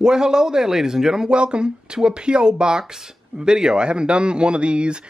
Well, hello there, ladies and gentlemen. Welcome to a P.O. Box video. I haven't done one of these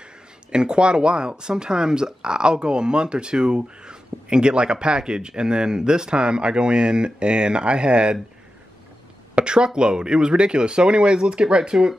in quite a while. Sometimes I'll go a month or two and get like a package, and then this time I go in and I had a truckload. It was ridiculous. So anyways, let's get right to it.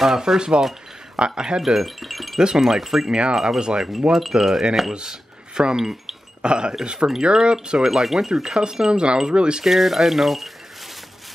Uh, first of all, I, I had to, this one like freaked me out. I was like, what the, and it was from, uh, it was from Europe, so it like went through customs, and I was really scared. I didn't know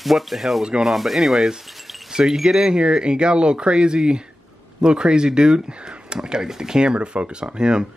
what the hell was going on. But anyways, so you get in here and you got a little crazy, little crazy dude. I gotta get the camera to focus on him.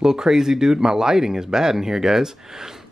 Little crazy dude. My lighting is bad in here, guys.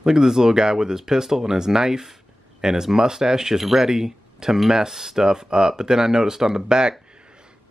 Look at this little guy with his pistol and his knife and his mustache just ready to mess stuff up. But then I noticed on the back,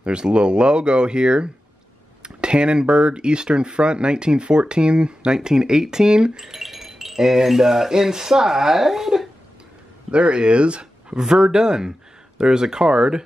there's a little logo here. Tannenberg Eastern Front 1914, 1918. And uh, inside, there is Verdun. There is a card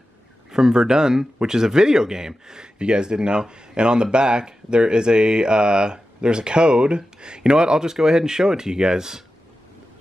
from Verdun, which is a video game, if you guys didn't know. And on the back, there is a uh, there's a code. You know what? I'll just go ahead and show it to you guys.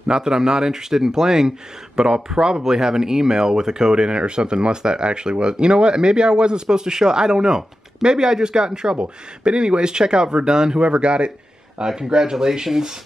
Not that I'm not interested in playing, but I'll probably have an email with a code in it or something, unless that actually was. You know what? Maybe I wasn't supposed to show. I don't know. Maybe I just got in trouble. But anyways, check out Verdun. Whoever got it, uh, congratulations.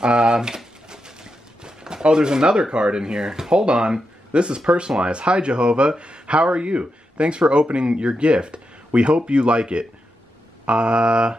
Uh, oh, there's another card in here. Hold on. This is personalized. Hi, Jahova. How are you? Thanks for opening your gift. We hope you like it. Uh,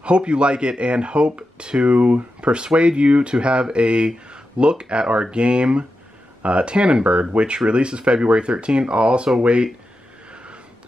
hope you like it and hope to persuade you to have a look at our game uh, Tannenberg, which releases February 13th. I'll also wait.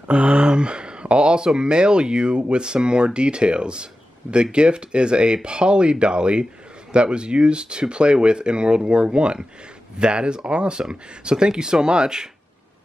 Um, I'll also mail you with some more details. The gift is a poly dolly that was used to play with in World War One. That is awesome. So thank you so much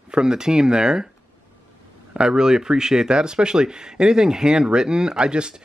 from the team there. I really appreciate that, especially anything handwritten. I just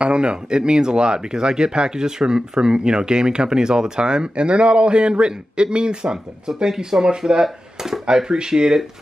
I don't know. It means a lot because I get packages from from, you know, gaming companies all the time and they're not all handwritten. It means something. So thank you so much for that. I appreciate it.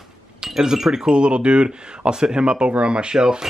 It is a pretty cool little dude. I'll sit him up over on my shelf.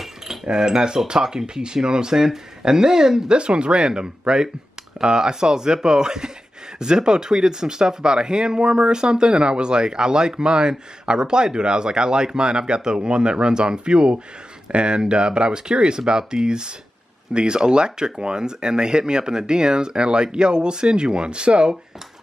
Uh, nice little talking piece, you know what I'm saying? And then this one's random, right? Uh, I saw Zippo. Zippo tweeted some stuff about a hand warmer or something, and I was like, I like mine. I replied to it. I was like, I like mine. I've got the one that runs on fuel, and uh, but I was curious about these these electric ones, and they hit me up in the DMs and like, yo, we'll send you one. So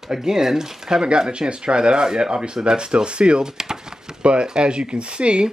again, haven't gotten a chance to try that out yet. Obviously, that's still sealed, but as you can see,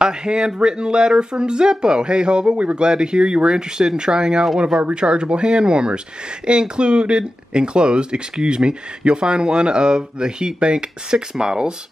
a handwritten letter from Zippo. Hey Hova, we were glad to hear you were interested in trying out one of our rechargeable hand warmers. Included, enclosed, excuse me, you'll find one of the Heatbank 6 models.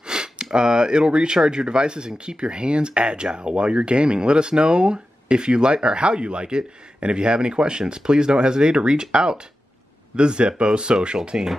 Uh, it'll recharge your devices and keep your hands agile while you're gaming. Let us know if you like or how you like it, and if you have any questions, please don't hesitate to reach out the Zippo social team.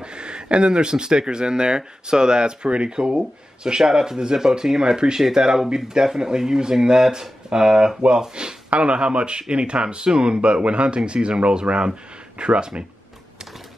And then there's some stickers in there, so that's pretty cool. So shout out to the Zippo team. I appreciate that. I will be definitely using that. Uh, well, I don't know how much anytime soon, but when hunting season rolls around, trust me,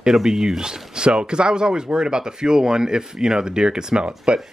it'll be used. So, because I was always worried about the fuel one if, you know, the deer could smell it. But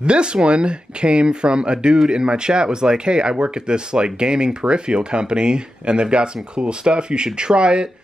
this one came from a dude in my chat was like, hey, I work at this like gaming peripheral company and they've got some cool stuff. You should try it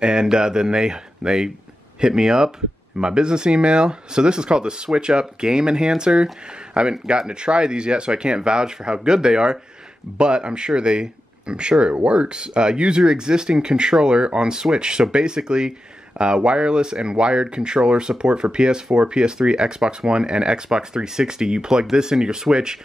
and uh, then they they hit me up in my business email. So this is called the Switch Up Game Enhancer. I haven't gotten to try these yet, so I can't vouch for how good they are, but I'm sure they I'm sure it works. Uh, use your existing controller on Switch. So basically, uh, wireless and wired controller support for PS4, PS3, Xbox One, and Xbox 360. You plug this into your Switch,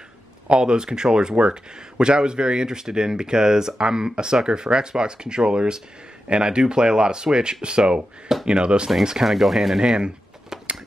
all those controllers work, which I was very interested in because I'm a sucker for Xbox controllers and I do play a lot of Switch, so you know those things kind of go hand in hand.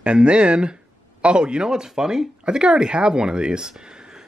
And then, oh, you know what's funny? I think I already have one of these.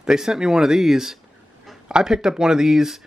They sent me one of these. I picked up one of these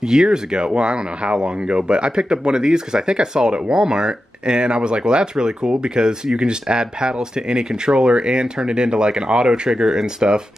years ago. Well, I don't know how long ago, but I picked up one of these because I think I saw it at Walmart. And I was like, well, that's really cool because you can just add paddles to any controller and turn it into like an auto trigger and stuff.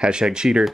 Hashtag cheater.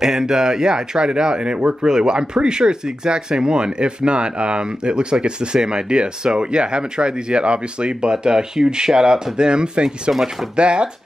And uh, yeah, I tried it out and it worked really well. I'm pretty sure it's the exact same one. If not, um, it looks like it's the same idea. So yeah, haven't tried these yet, obviously, but uh, huge shout out to them. Thank you so much for that.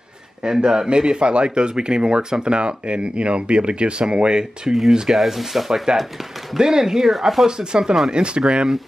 And uh, maybe if I like those, we can even work something out and you know be able to give some away to use guys and stuff like that. Then in here, I posted something on Instagram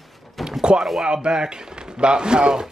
quite a while back about how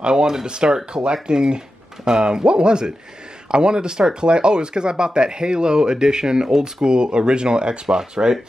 I wanted to start collecting. Um, what was it? I wanted to start collect. Oh, it was because I bought that Halo edition, old school, original Xbox, right?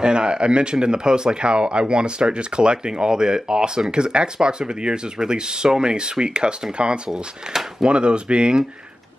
And I, I mentioned in the post like how I want to start just collecting all the awesome because Xbox over the years has released so many sweet custom consoles. One of those being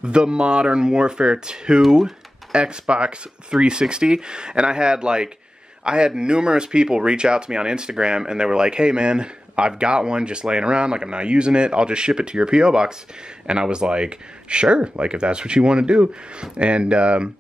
the Modern Warfare 2 Xbox 360, and I had like I had numerous people reach out to me on Instagram and they were like, "Hey man, I've got one just laying around, like I'm not using it. I'll just ship it to your PO box." And I was like, "Sure, like if that's what you want to do." And um,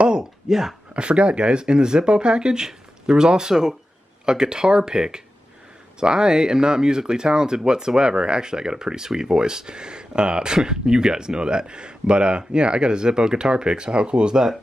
oh yeah, I forgot, guys. In the Zippo package, there was also a guitar pick. So I am not musically talented whatsoever. Actually, I got a pretty sweet voice. Uh, you guys know that. But uh, yeah, I got a Zippo guitar pick. So how cool is that?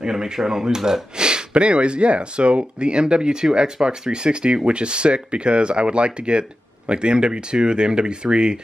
I gotta make sure I don't lose that. But anyways, yeah, so the MW2 Xbox 360, which is sick because I would like to get like the MW2, the MW3.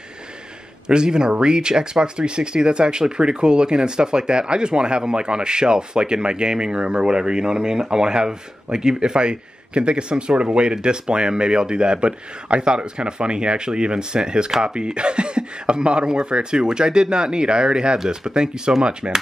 There's even a Reach Xbox 360 that's actually pretty cool looking and stuff like that. I just want to have them like on a shelf, like in my gaming room or whatever, you know what I mean? I want to have, like, if I can think of some sort of a way to display them, maybe I'll do that. But I thought it was kind of funny. He actually even sent his copy of Modern Warfare 2, which I did not need. I already had this, but thank you so much, man.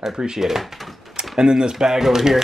I appreciate it. And then this bag over here,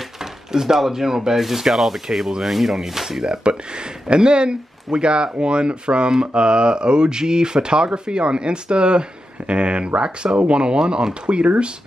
this Dollar General bag just got all the cables in it. You don't need to see that. But And then we got one from uh, OG Photography on Insta and Raxo101 on Tweeters.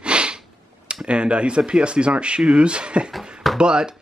And uh, he said, P.S. These aren't shoes, but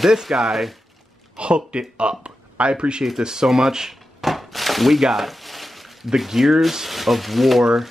this guy hooked it up. I appreciate this so much. We got the Gears of War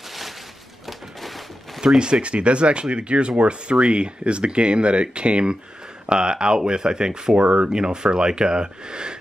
360. This is actually the Gears of War 3 is the game that it came uh, out with, I think, for, you know, for like uh,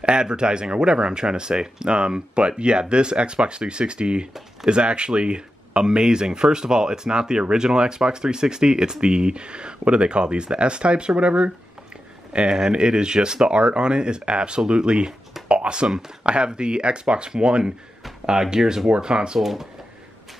advertising or whatever I'm trying to say. Um, but yeah, this Xbox 360 is actually amazing. First of all, it's not the original Xbox 360. It's the, what do they call these? The S-types or whatever? And it is just, the art on it is absolutely awesome. I have the Xbox One uh, Gears of War console,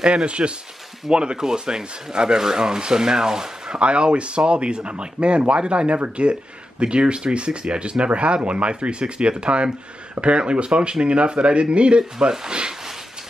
and it's just one of the coolest things I've ever owned. So now I always saw these and I'm like, man, why did I never get the Gears 360? I just never had one. My 360 at the time apparently was functioning enough that I didn't need it, but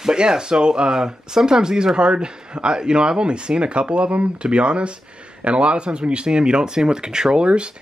but yeah, so uh, sometimes these are hard. I, you know, I've only seen a couple of them, to be honest. And a lot of times when you see them, you don't see them with the controllers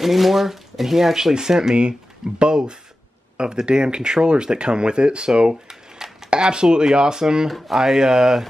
anymore. And he actually sent me both of the damn controllers that come with it. So absolutely awesome. I uh,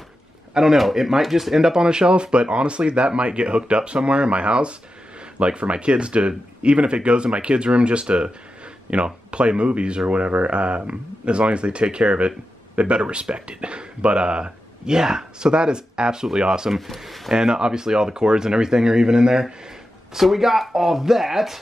I don't know. It might just end up on a shelf, but honestly, that might get hooked up somewhere in my house. Like for my kids to, even if it goes in my kids' room just to, you know, play movies or whatever, um, as long as they take care of it, they better respect it. But uh, yeah, so that is absolutely awesome. And obviously all the cords and everything are even in there. So we got all that.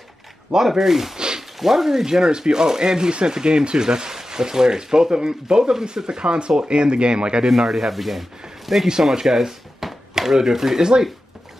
A lot of very, a lot of very generous people. Oh, and he sent the game too. That's that's hilarious. Both of them, both of them sent the console and the game. Like I didn't already have the game. Thank you so much, guys. I really do appreciate. It. It's like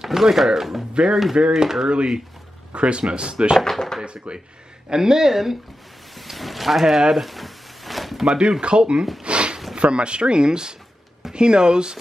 it's like a very very early Christmas this year, basically. And then I had my dude Colton from my streams. He knows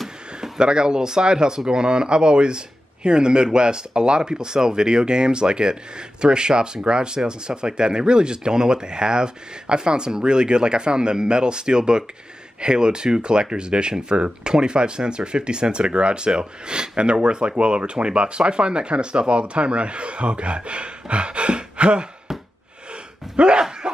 that I got a little side hustle going on. I've always here in the Midwest, a lot of people sell video games like at thrift shops and garage sales and stuff like that, and they really just don't know what they have. I found some really good, like I found the Metal Steelbook Halo 2 Collector's Edition for 25 cents or 50 cents at a garage sale, and they're worth like well over 20 bucks. So I find that kind of stuff all the time around. Oh God.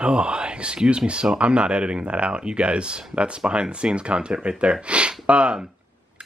Oh, excuse me. So I'm not editing that out. You guys, that's behind the scenes content right there. Um,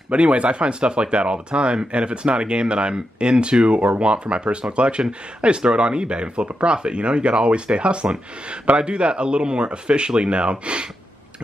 but anyways, I find stuff like that all the time, and if it's not a game that I'm into or want for my personal collection, I just throw it on eBay and flip a profit. You know, you gotta always stay hustling. But I do that a little more officially now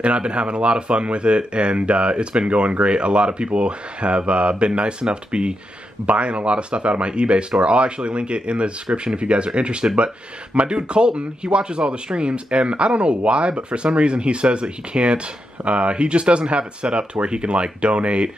and I've been having a lot of fun with it, and uh, it's been going great. A lot of people have uh, been nice enough to be buying a lot of stuff out of my eBay store. I'll actually link it in the description if you guys are interested. But my dude Colton, he watches all the streams, and I don't know why, but for some reason he says that he can't, uh, he just doesn't have it set up to where he can like donate,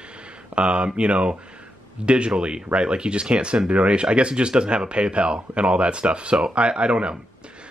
um, you know, digitally, right? Like he just can't send a donation. I guess he just doesn't have a PayPal and all that stuff. So I, I don't know.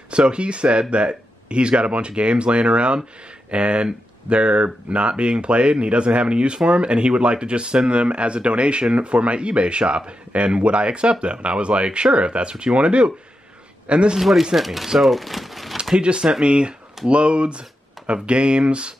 So he said that he's got a bunch of games laying around and they're not being played and he doesn't have any use for them and he would like to just send them as a donation for my eBay shop and would I accept them? And I was like, sure, if that's what you want to do. And this is what he sent me. So he just sent me loads of games,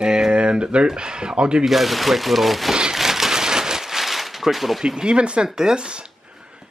and there, I'll give you guys a quick little, quick little peek. He even sent this.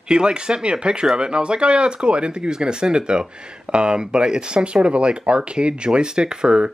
He like sent me a picture of it, and I was like, "Oh yeah, that's cool." I didn't think he was gonna send it though, um, but I, it's some sort of a like arcade joystick for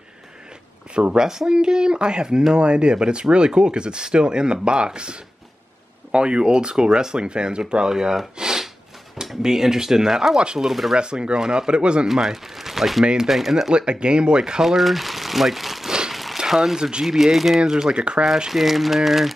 for wrestling game. I have no idea, but it's really cool because it's still in the box. All you old school wrestling fans would probably uh, be interested in that. I watched a little bit of wrestling growing up, but it wasn't my like main thing. And that like a Game Boy Color, like tons of GBA games. There's like a Crash game there.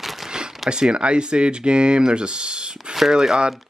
I see an Ice Age game. There's a fairly odd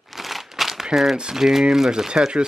parents game. There's a Tetris,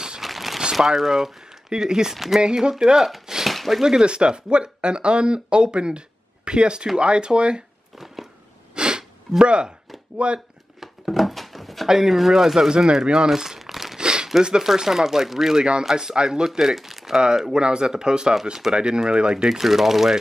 Spyro. He, he's man, he hooked it up. Like, look at this stuff. What an unopened PS2 EyeToy. Bruh, what? I didn't even realize that was in there, to be honest. This is the first time I've, like, really gone... I, I looked at it uh, when I was at the post office, but I didn't really, like, dig through it all the way.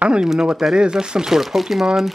I don't even know what that is. That's some sort of Pokemon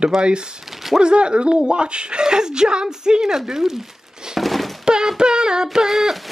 device. What is that? There's a little watch. That's John Cena, dude.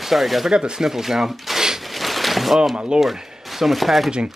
Sorry, guys. I got the sniffles now. Oh, my lord. So much packaging.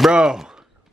Bro,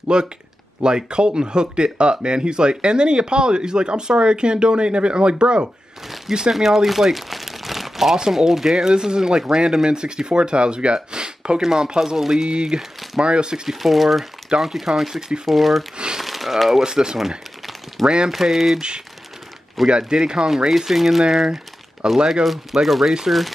look like Colton hooked it up, man. He's like, and then he apologized. He's like, I'm sorry I can't donate and everything. I'm like, bro, you sent me all these like awesome old games. This isn't like random N64 tiles. We got Pokemon Puzzle League, Mario 64, Donkey Kong 64. Uh, what's this one? Rampage. We got Diddy Kong Racing in there. A Lego, Lego Racer.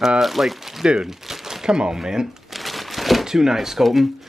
Uh, like, dude, come on, man. Too nice, Colton.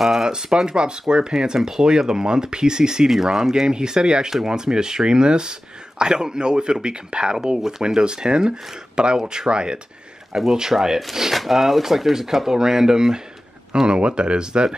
Uh, SpongeBob SquarePants Employee of the Month PC CD-ROM game. He said he actually wants me to stream this. I don't know if it'll be compatible with Windows 10, but I will try it. I will try it. Uh, looks like there's a couple random, I don't know what that is. Is that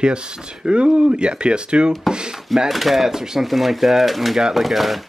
PS2? Yeah, PS2. Mad Catz or something like that. And we got like a,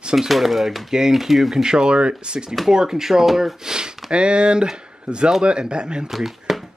some sort of a GameCube controller, 64 controller, and Zelda and Batman 3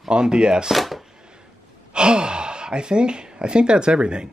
on DS. I think I think that's everything.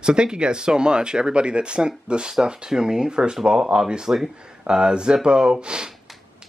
So thank you guys so much, everybody that sent this stuff to me. First of all, obviously, uh, Zippo,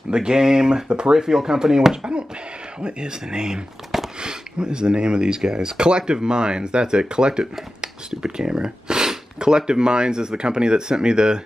the game, the Peripheral Company, which I don't. What is the name? What is the name of these guys? Collective Minds. That's it. Collective. Stupid camera. Collective Minds is the company that sent me the.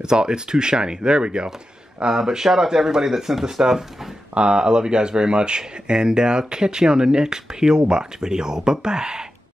It's all. It's too shiny. There we go. Uh, but shout out to everybody that sent the stuff. Uh, I love you guys very much. And I'll catch you on the next P.O. Box video. Bye-bye.